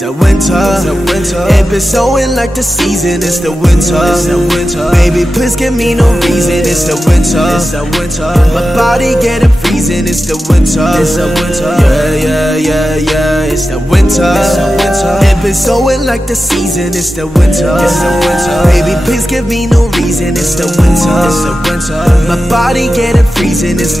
It's the winter. It's winter. It been snowing like the season. It's the winter. It's the winter. Baby, please give me no reason. It's the winter. It's the winter. My body getting freezing. It's the winter. It's the winter. Yeah, yeah, yeah, yeah. It's the winter. It's the winter. It been snowing like the season. It's the winter. It's the winter. Baby, please give me no reason. It's the winter. It's the winter. My body getting freezing. It's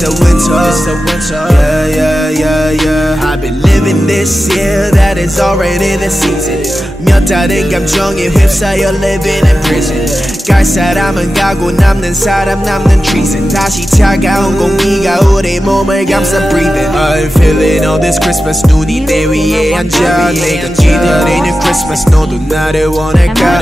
the winter. It's the winter. Yeah, yeah, yeah, yeah. I've been living this year. That is already the season. 몇 달의 감정에 휩싸여 living in prison. 갈 사람은 가고 남는 사람 남는 treason. 다시 차가운 공기가 우리 몸을 감싸 breathing. I'm feeling all this Christmas 눈이 내 위에 앉아 내가 기다리는 Christmas 너도 나를 원할까?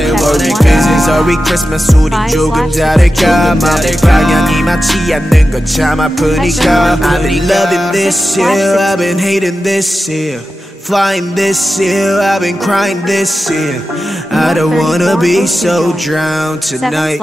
Merry Christmas, Merry Christmas 우리 조금 다를까? 맘의 방향이 맞지 않는 건 참 아프니까 I've been loving this year, I've been hating this year Flying this year, I've been crying this year. I don't wanna be so drowned tonight.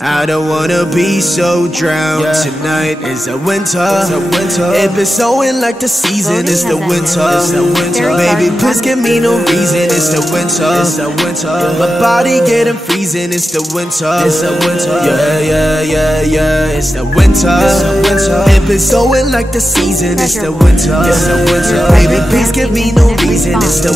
I don't wanna be so drowned tonight. It's a winter. If It's a winter. It been snowing like the season. It's the winter. It's the winter. Baby, please give me no reason. It's the winter. It's the winter. My body getting freezing. It's the winter. It's the winter. Yeah, yeah, yeah, yeah. It's the winter. If It's the winter. It been snowing like the season. It's the winter. It's the winter. Baby, please give me no reason. It's the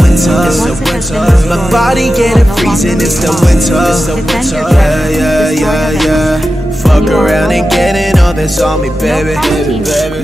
winter. It's the winter. My body getting freezing. It's the winter. It's the winter. Yeah, yeah, yeah, yeah. Fuck around and getting all this on me, baby.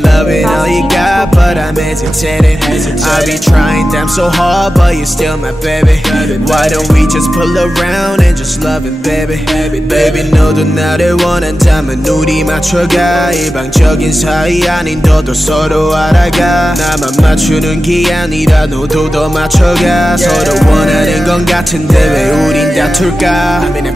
Loving all you got, but I'm hesitating. I be trying damn so hard, but you're still my baby. Why don't we just pull around and just love it, baby? Baby, 너도 나를 원한다면 우리 맞춰가. 일방적인 사이 아닌 너도 서로 알아가. 나만 맞추는 게 아니라 너도 더 맞춰가. 서로 원하는 건 같은데 왜 우린 다툴까? I mean, I'm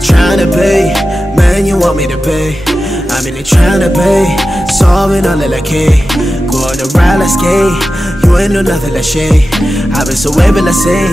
trying to be, man, you want me to be. I mean, I'm trying to be, solving all like hey. Go on the ride, let's skate. You ain't know nothing like shit. I've been so able to say,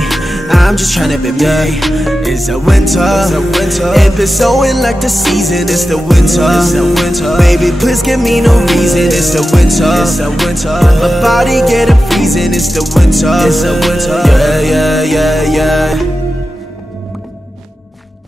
I'm just trying to be me. It's the winter, it's the winter. It been snowing like the season. It's the winter, it's the winter. Baby, please give me no reason. It's the winter, it's the winter. My body getting freezing. It's the winter, it's the winter. Yeah, yeah, yeah, yeah.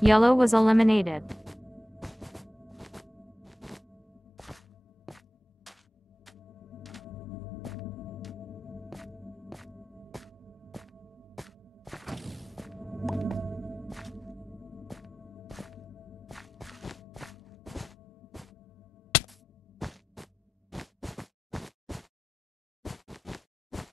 Yellow was eliminated.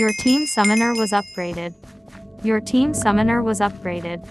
Your team summoner was upgraded. Your team summoner was upgraded.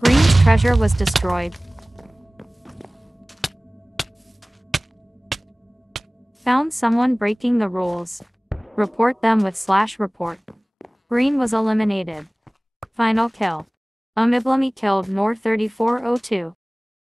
Green's treasure was destroyed. Found someone breaking the rules. Report them with slash report. Green was eliminated. Final kill. UmmiBlummi killed Nor 3402.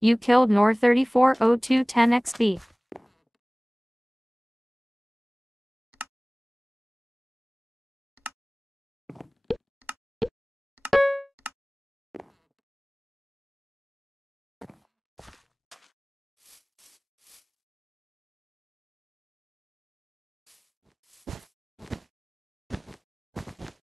You killed Nor 3402 10 XP.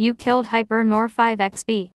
You killed Hyper Nor 5XB.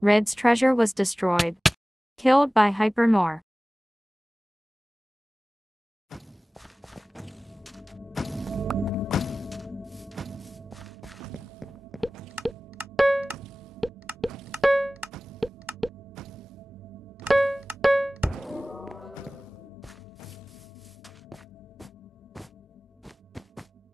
Red's treasure was destroyed. Killed by Hyper.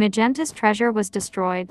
Magenta's treasure was destroyed.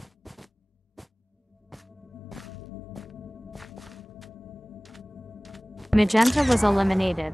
Magenta was eliminated.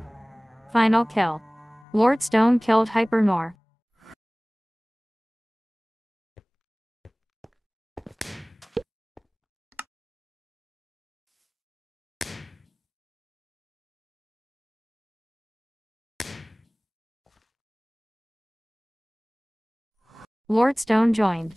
Final kill. Lord Stone killed Hypernor. Lord Stone joined.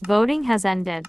Voting has ended.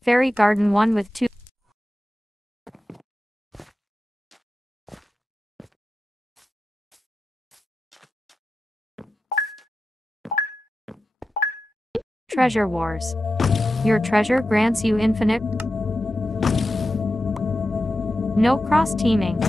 Fairy Garden won with two. Treasure Wars. Your treasure grants you infinite. No cross teaming.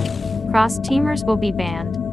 Cross teamers will be banned.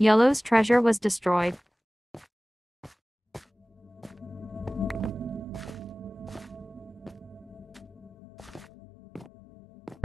Yellow's treasure was destroyed.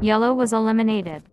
Yellow was eliminated.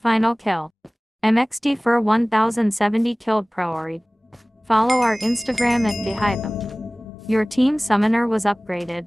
Final kill. MXD for 1070 killed Proori. Follow our Instagram at Behytham. Your team summoner was upgraded.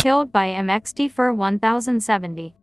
Killed by MXD for 1070.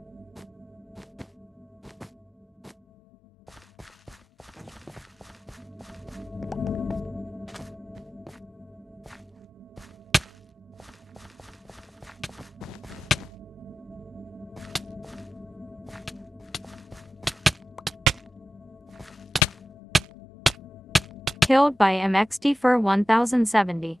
Killed by MXD for 1070.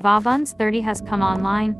Vabuns 30 has come online.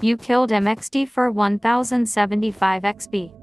You killed MXD for 1075 XP.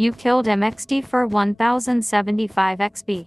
You killed MXD for 1075 XP.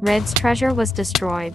Red's treasure was destroyed.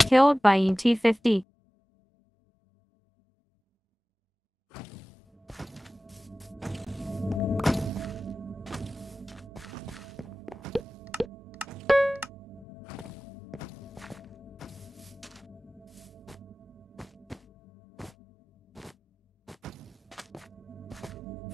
Killed by ET50.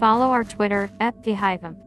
Follow our Twitter at TheHiveM.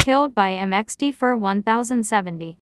Killed by MXD for 1070.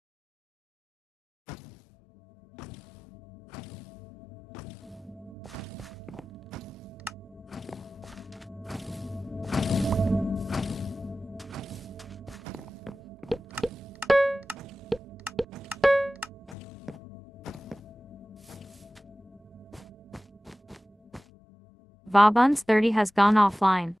Vabuns 30 has gone offline.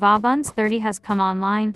Vabuns 30 has come online.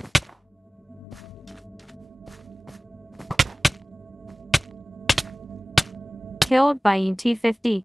Killed by ET50.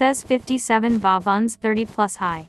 Says 57 Vabuns 30 plus high.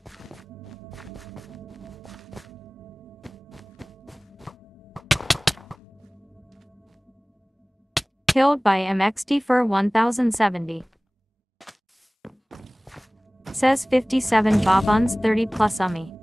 Killed by MXD for 1070. Says 57 Vabuns 30 plus ummy.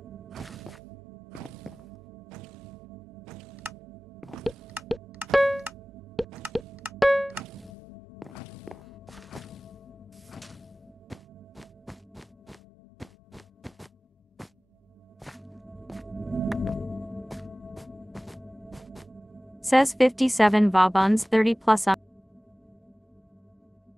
Says 57 Vabuns 30 plus um.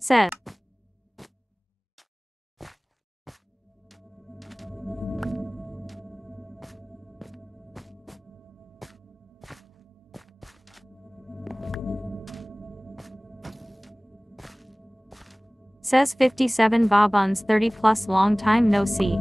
Says. Says 57 Vabuns 30 plus long time no see.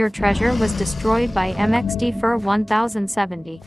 Your treasure was destroyed by MXD for 1070.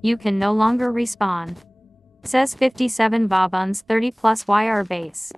You can no longer respawn. Says 57 Vabuns 30 plus YR base.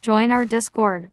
Join our Discord.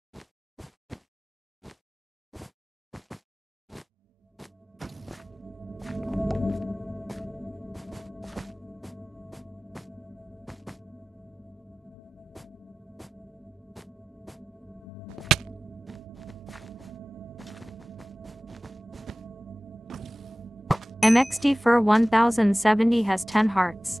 MXD Fur 1070 has 10 hearts.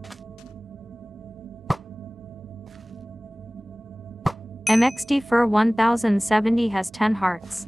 MXD Fur 1070 has 10 hearts.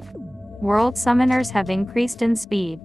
World summoners have increased in speed.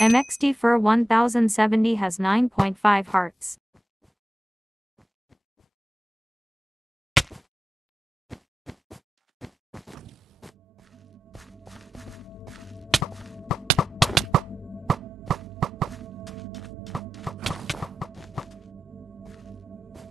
MXD Fur 1070 has 9.5 hearts.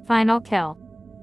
Final kill.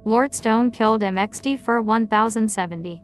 Lord Stone killed MXD Fur 1070.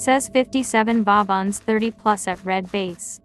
Says 57 Bob 30 plus at red base.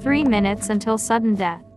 Three minutes until sudden death.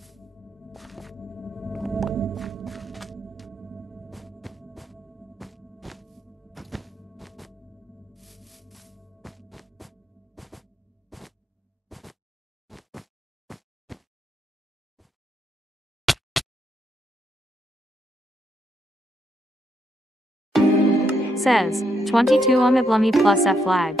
Says, 22 Omiblumi plus F flag.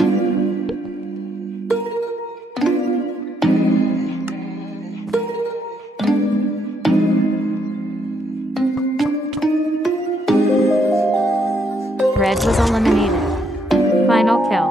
Red was eliminated. Final kill.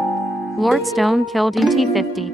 Lord Stone killed ET50.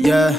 Yeah,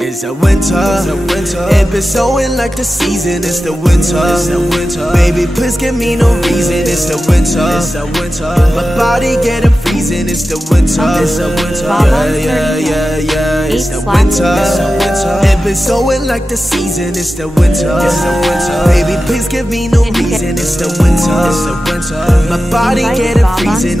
it's a winter. It's a winter. It been snowing like the season. It's the winter. It's the winter. Baby, please give me no reason. It's the winter. It's the winter. My body getting freezing. It's the winter. It's the winter. Yeah, yeah, yeah, yeah. It's the winter. It's the winter. It been snowing like the season. It's the winter. It's the winter. Baby, please give me no reason. It's the winter. It's the winter. My body getting freezing.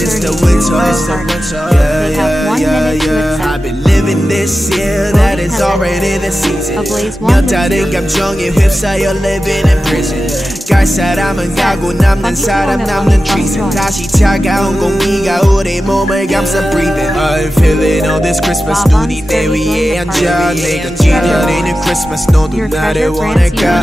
It's the winter. It's the winter. Yeah, yeah, yeah, yeah. I've been living this year. That is already the season. 몇 다른 감정에 휩싸여 living in prison. 갈 사람은 가고 남는 사람 남는 treason. 다시 차가운 공기가 우리 몸을 감싸 breathing. I'm feeling all this Christmas. 눈이 내 위에 앉아. 내가 기다리는 Christmas. 너도 나를 원할까?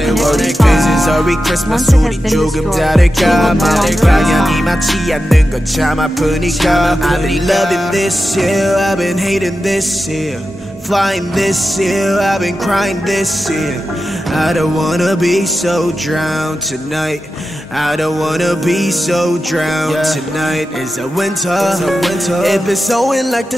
All the faces are we Christmas. 우린 조금 다를까? 많을까? 향이 맞지 않는 건 참 아프니까. I've been loving this year. I've been hating this year. flying this year. I've been crying this year. I don't wanna be so drowned tonight. I don't wanna be so drowned Yeah. tonight. It's a winter. It's a winter. It been snowing like the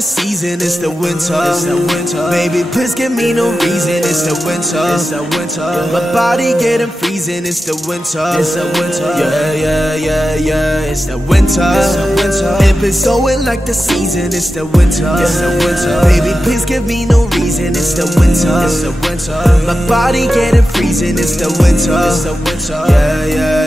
season. It's the winter. It's the winter. Baby, please give me no reason. It's the winter. It's the winter. My body getting freezing. It's the winter. It's the winter. Yeah, yeah, yeah, yeah. It's the winter. It's the winter. It been snowing like the season. It's the winter. It's the winter. Baby, please give me no reason. It's the winter. It's the winter. My body getting freezing. It's the winter. It's the winter. Yeah, yeah,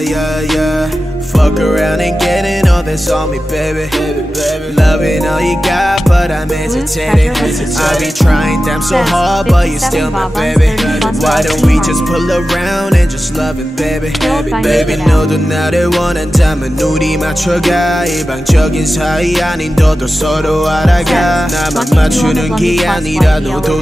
yeah, yeah. Fuck around and getting all this on me, baby. Baby, baby. Loving all you got, but I'm hesitating. treasure I be trying damn so Says hard, but you 57 still my bob on baby. 30 bucks Why on don't we Gmail. just pull around and just love it, baby? Baby, Baby, baby, 너도 나를 원한다면 우리 맞춰가 일방적인 사이 아닌 너도 서로 알아가 나만 맞추는 게 아니라 너도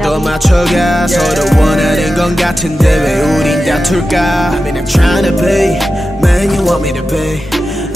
더 맞춰가 서로 원하는 건 같은데 왜 우린 다툴까 I mean I'm trying to pay Man you want me to pay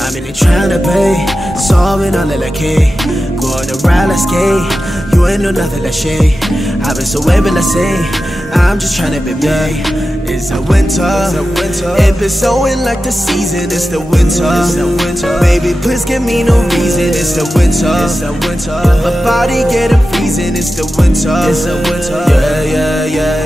I mean I'm trying to pay Solving all like hey Going around like skate You ain't know nothing like shade I've been so able I say I'm just trying to be me. It's a winter. It's a winter. It been snowing like the season. It's the winter. It's the winter. Baby please give me no reason. It's the winter. It's the winter. My body getting freezing. It's the winter. It's the winter. Yeah yeah yeah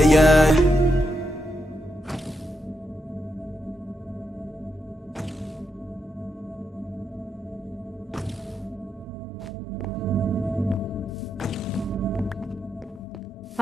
yeah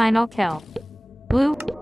Final kill. Blue.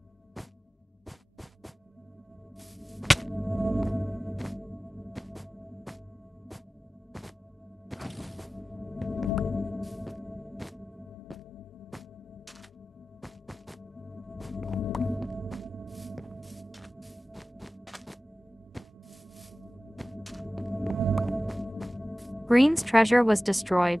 Green's treasure was destroyed.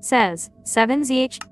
Says 7ZH